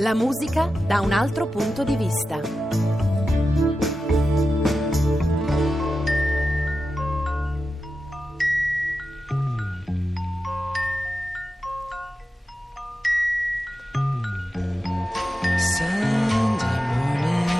La musica da un altro punto di vista. Sunday morning.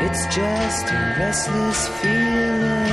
It's just a restless feeling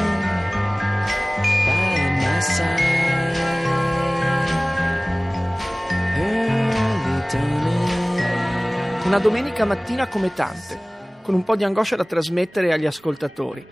Una domenica mattina come tante, con un po' di angoscia da trasmettere agli ascoltatori.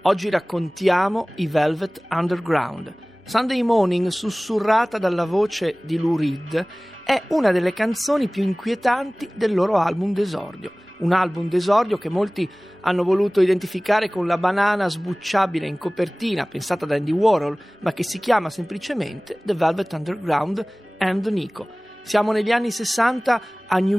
Oggi raccontiamo i Velvet Underground. Sunday Morning, sussurrata dalla voce di Lou Reed, è una delle canzoni più inquietanti del loro album d'esordio. Un album d'esordio che molti hanno voluto identificare con la banana sbucciabile in copertina pensata da Andy Warhol, ma che si chiama semplicemente The Velvet Underground and Nico. Siamo negli anni 60 a New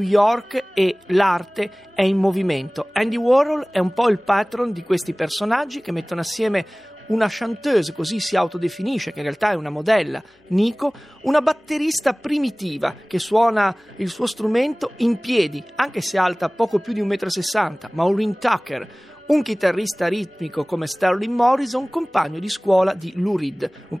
York e l'arte è in movimento. Andy Warhol è un po' il patron di questi personaggi che mettono assieme una chanteuse, così si autodefinisce, che in realtà è una modella, Nico, una batterista primitiva che suona il suo strumento in piedi, anche se alta poco più di 1,60 m, Maureen Tucker, un chitarrista ritmico come Sterling Morrison, compagno di scuola di Lou Reed, un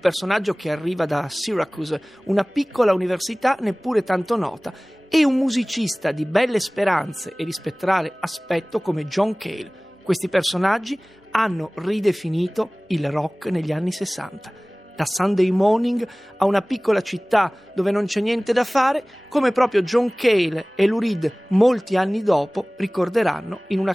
personaggio che arriva da Syracuse, una piccola università neppure tanto nota, e un musicista di belle speranze e di spettrale aspetto come John Cale. Questi personaggi hanno ridefinito il rock negli anni 60. Da Sunday Morning a una piccola città dove non c'è niente da fare, come proprio John Cale e Lou Reed molti anni dopo ricorderanno in una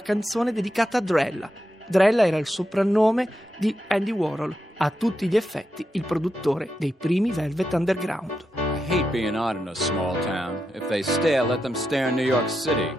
canzone dedicata a Drella. Drella era il soprannome di Andy Warhol, a tutti gli effetti il produttore dei primi Velvet Underground. I hate being odd in a small town. If they stare, let them stare in New York City.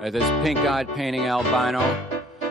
At this pink eyed painting albino,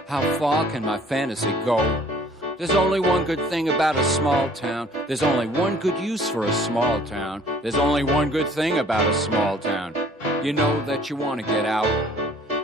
how far can my fantasy go? There's only one good thing about a small town. There's only one good use for a small town. There's only one good thing about a small town. You know that you want to get out.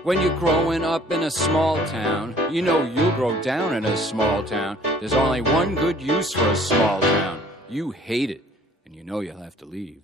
When you're growing up in a small town, you know you'll grow down in a small town. There's only one good use for a small town. You hate it, and you know you'll have to leave.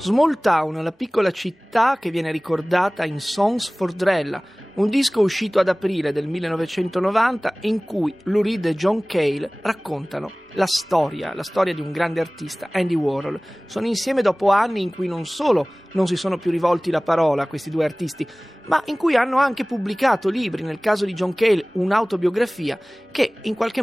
Small Town, la piccola città che viene ricordata in Songs for Drella, un disco uscito ad aprile del 1990 in cui Lou Reed e John Cale raccontano la storia, la storia di un grande artista, Andy Warhol. Sono insieme dopo anni in cui non solo non si sono più rivolti la parola a questi due artisti, ma in cui hanno anche pubblicato libri, nel caso di John Cale un'autobiografia, che in qualche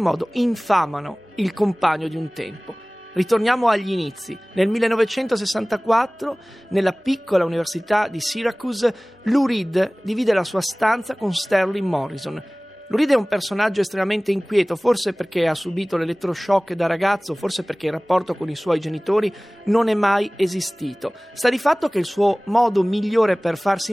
modo infamano il compagno di un tempo. Ritorniamo agli inizi. Nel 1964, nella piccola università di Syracuse, Lou Reed divide la sua stanza con Sterling Morrison. Lou Reed è un personaggio estremamente inquieto, forse perché ha subito l'elettroshock da ragazzo, forse perché il rapporto con i suoi genitori non è mai esistito. Sta di fatto che il suo modo migliore per farsi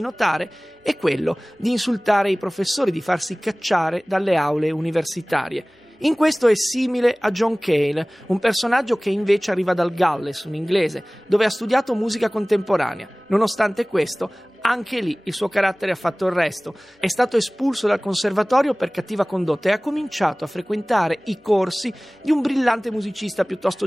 notare è quello di insultare i professori, di farsi cacciare dalle aule universitarie. In questo è simile a John Cale, un personaggio che invece arriva dal Galles, un inglese, dove ha studiato musica contemporanea. Nonostante questo, anche lì il suo carattere ha fatto il resto. È stato espulso dal conservatorio per cattiva condotta e ha cominciato a frequentare i corsi di un brillante musicista piuttosto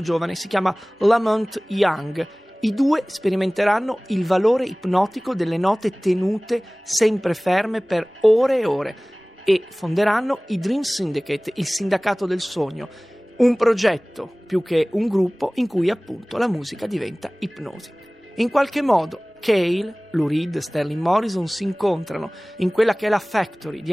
giovane, si chiama Lamont Young. I due sperimenteranno il valore ipnotico delle note tenute sempre ferme per ore e ore e fonderanno i Dream Syndicate, il sindacato del sogno, un progetto più che un gruppo in cui appunto la musica diventa ipnosi. In qualche modo Cale, Lou Reed, Sterling Morrison si incontrano in quella che è la factory di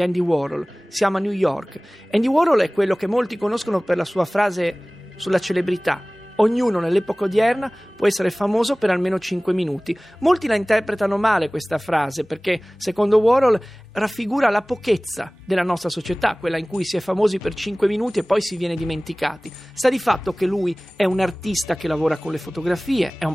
Andy Warhol. Siamo a New York. Andy Warhol è quello che molti conoscono per la sua frase sulla celebrità. Ognuno nell'epoca odierna può essere famoso per almeno 5 minuti. Molti la interpretano male questa frase perché, secondo Warhol, raffigura la pochezza della nostra società, quella in cui si è famosi per 5 minuti e poi si viene dimenticati. Sta di fatto che lui è un artista che lavora con le fotografie, è un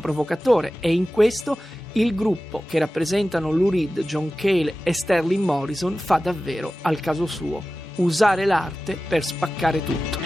provocatore e in questo il gruppo che rappresentano Lou Reed, John Cale e Sterling Morrison fa davvero al caso suo. Usare l'arte per spaccare tutto.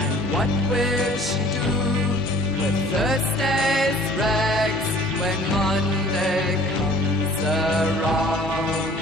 Thursday's rags when Monday comes around?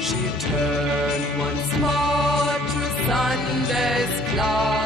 She turned once more to Sunday's cloud.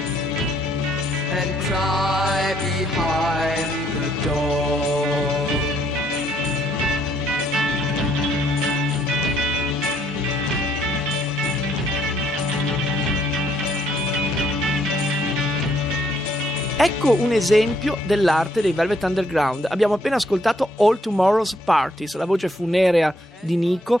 Ecco un esempio dell'arte dei Velvet Underground. Abbiamo appena ascoltato All Tomorrow's Parties, la voce funerea di Nico,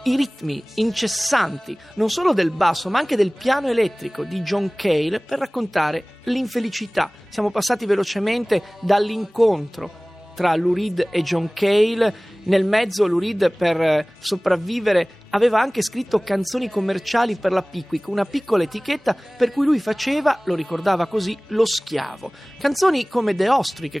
i ritmi incessanti non solo del basso ma anche del piano elettrico di John Cale per raccontare l'infelicità. Siamo passati velocemente dall'incontro tra Lou Reed e John Cale. Nel mezzo Lou Reed per eh, sopravvivere aveva anche scritto canzoni commerciali per la Pickwick, una piccola etichetta per cui lui faceva, lo ricordava così, lo schiavo. Canzoni come The Ostrich,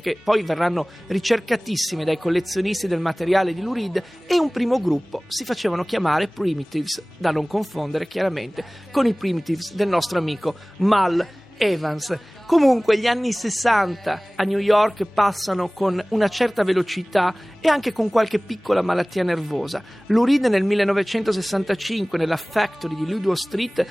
che poi verranno ricercatissime dai collezionisti del materiale di Lou Reed, e un primo gruppo si facevano chiamare Primitives, da non confondere chiaramente con i Primitives del nostro amico Mal Evans. Comunque gli anni 60 a New York passano con una certa velocità e anche con qualche piccola malattia nervosa. Lou Reed nel 1965 nella Factory di Ludlow Street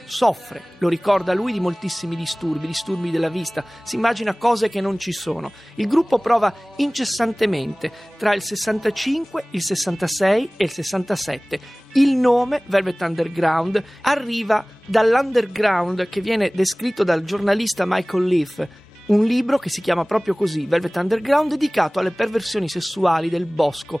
soffre, lo ricorda lui, di moltissimi disturbi, disturbi della vista, si immagina cose che non ci sono. Il gruppo prova incessantemente tra il 65, il 66 e il 67 il nome Velvet Underground arriva dall'underground che viene descritto dal giornalista Michael Leaf, un libro che si chiama proprio così, Velvet Underground, dedicato alle perversioni sessuali del bosco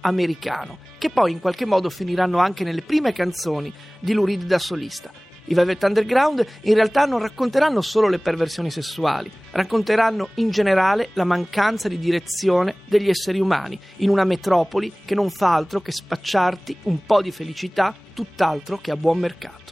americano, che poi in qualche modo finiranno anche nelle prime canzoni di Lou Reed da solista. I Velvet Underground in realtà non racconteranno solo le perversioni sessuali, racconteranno in generale la mancanza di direzione degli esseri umani in una metropoli che non fa altro che spacciarti un po' di felicità, tutt'altro che a buon mercato.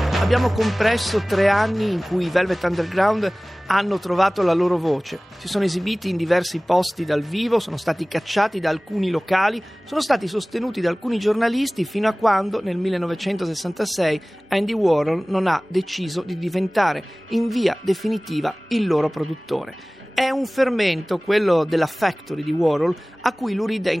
Abbiamo compresso tre anni in cui i Velvet Underground hanno trovato la loro voce. Si sono esibiti in diversi posti dal vivo, sono stati cacciati da alcuni locali, sono stati sostenuti da alcuni giornalisti fino a quando nel 1966 Andy Warhol non ha deciso di diventare in via definitiva il loro produttore. È un fermento, quello della Factory di Warhol, a cui Lou Reed è in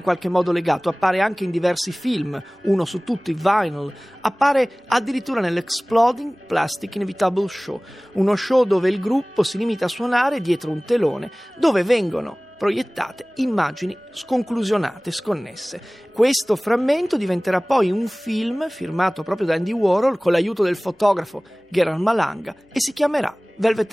qualche modo legato. Appare anche in diversi film, uno su tutti, Vinyl. Appare addirittura nell'Exploding Plastic Inevitable Show, uno show dove il gruppo si limita a suonare dietro un telone, dove vengono proiettate immagini sconclusionate, sconnesse. Questo frammento diventerà poi un film firmato proprio da Andy Warhol con l'aiuto del fotografo Gerard Malanga e si chiamerà Velvet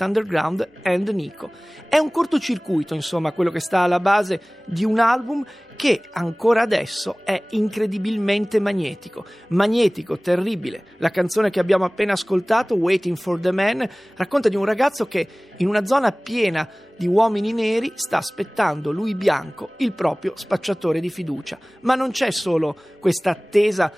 Underground and Nico. È un cortocircuito, insomma, quello che sta alla base di un album che ancora adesso è incredibilmente magnetico. Magnetico, terribile. La canzone che abbiamo appena ascoltato, Waiting for the Man, racconta di un ragazzo che in una zona piena di uomini neri sta aspettando lui bianco, il proprio spacciatore di fiducia. Ma non c'è solo questa attesa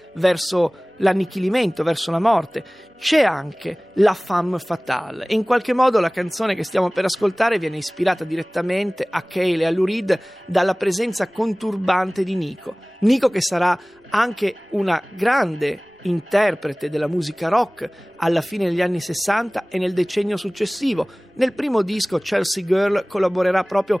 verso l'annichilimento, verso la morte, c'è anche la femme fatale e in qualche modo la canzone che stiamo per ascoltare viene ispirata direttamente a Cale e a Lou Reed dalla presenza conturbante di Nico. Nico che sarà anche una grande interprete della musica rock alla fine degli anni 60 e nel decennio successivo. Nel primo disco Chelsea Girl collaborerà proprio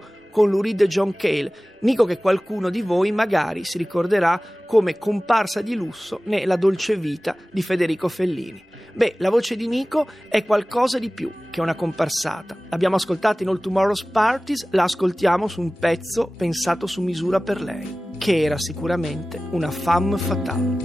con Lou Reed e John Cale, Nico che qualcuno di voi magari si ricorderà come comparsa di lusso nella dolce vita di Federico Fellini. Beh, la voce di Nico è qualcosa di più che una comparsata. L'abbiamo ascoltata in All Tomorrow's Parties, la ascoltiamo su un pezzo pensato su misura per lei, che era sicuramente una femme fatale.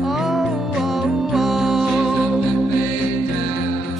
Oh, oh, oh.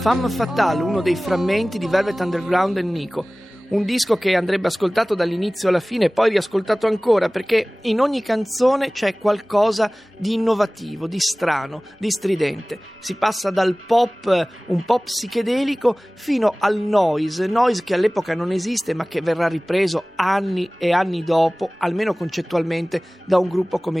Femme Fatale, uno dei frammenti di Velvet Underground e Nico. Un disco che andrebbe ascoltato dall'inizio alla fine e poi riascoltato ancora perché in ogni canzone c'è qualcosa di innovativo, di strano, di stridente. Si passa dal pop, un pop psichedelico, fino al noise, noise che all'epoca non esiste ma che verrà ripreso anni e anni dopo, almeno concettualmente, da un gruppo come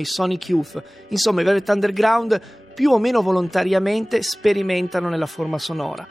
i Sonic Youth. Insomma, i Velvet Underground più o meno volontariamente sperimentano nella forma sonora.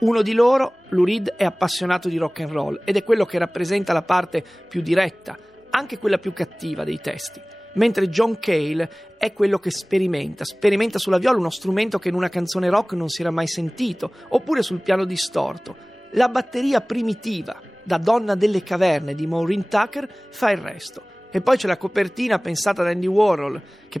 Uno di loro, Lurid, è appassionato di rock and roll ed è quello che rappresenta la parte più diretta, anche quella più cattiva dei testi. Mentre John Cale è quello che sperimenta, sperimenta sulla viola uno strumento che in una canzone rock non si era mai sentito, oppure sul piano distorto. La batteria primitiva, da donna delle caverne di Maureen Tucker, fa il resto. E poi c'è la copertina pensata da Andy Warhol, che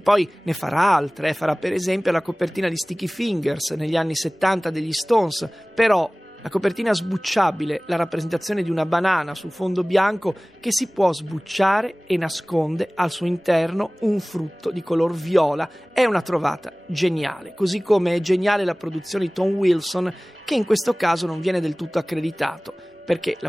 poi ne farà altre, farà per esempio la copertina di Sticky Fingers negli anni 70 degli Stones, però la copertina sbucciabile, la rappresentazione di una banana su fondo bianco che si può sbucciare e nasconde al suo interno un frutto di color viola, è una trovata geniale, così come è geniale la produzione di Tom Wilson che in questo caso non viene del tutto accreditato perché la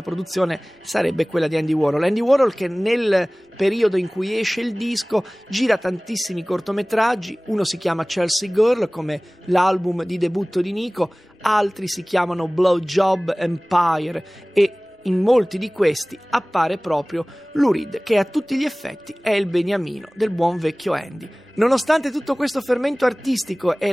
produzione sarebbe quella di Andy Warhol. Andy Warhol che nel periodo in cui esce il disco gira tantissimi cortometraggi, uno si chiama Chelsea Girl come l'album di debutto di Nico, altri si chiamano Blowjob Empire e in molti di questi appare proprio Lurid, che a tutti gli effetti è il beniamino del buon vecchio Andy. Nonostante tutto questo fermento artistico e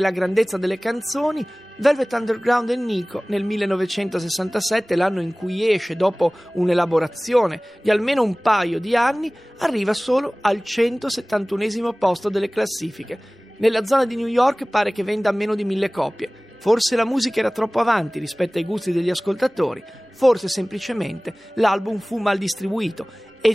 la grandezza delle canzoni, Velvet Underground e Nico nel 1967, l'anno in cui esce dopo un'elaborazione di almeno un paio di anni, arriva solo al 171 posto delle classifiche. Nella zona di New York pare che venda meno di mille copie. Forse la musica era troppo avanti rispetto ai gusti degli ascoltatori, forse semplicemente l'album fu mal distribuito e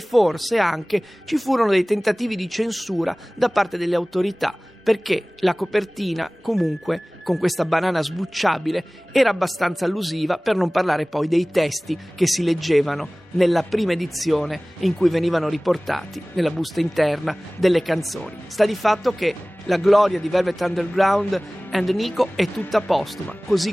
forse anche ci furono dei tentativi di censura da parte delle autorità perché la copertina, comunque, con questa banana sbucciabile, era abbastanza allusiva, per non parlare poi dei testi che si leggevano nella prima edizione in cui venivano riportati nella busta interna delle canzoni. Sta di fatto che la gloria di Velvet Underground and Nico è tutta postuma, così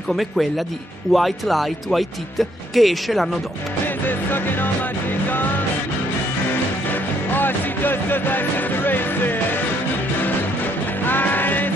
come quella di White Light, White It, che esce l'anno dopo.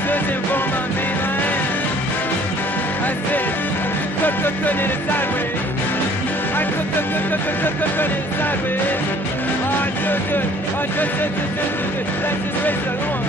Searching for my mainland. I said, cut, cut, cut it sideways. I cut, cut, cut, cut, it sideways. Good, good. Oh, good, good, good, good, good, good. Let's just race along.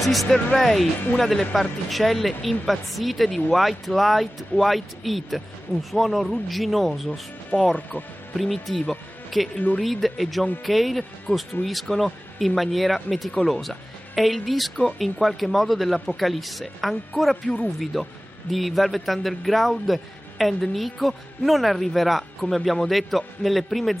Sister Ray, una delle particelle impazzite di White Light, White Heat, un suono rugginoso, sporco, primitivo che Lou Reed e John Cale costruiscono in maniera meticolosa. È il disco in qualche modo dell'Apocalisse, ancora più ruvido di Velvet Underground and Nico, non arriverà, come abbiamo detto, nelle prime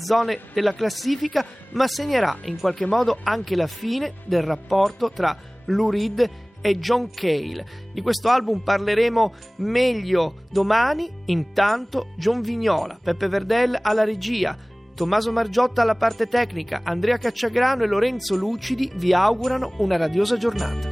zone della classifica, ma segnerà in qualche modo anche la fine del rapporto tra Lou Reed e John Cale. Di questo album parleremo meglio domani. Intanto John Vignola, Peppe Verdell alla regia, Tommaso Margiotta alla parte tecnica, Andrea Cacciagrano e Lorenzo Lucidi vi augurano una radiosa giornata.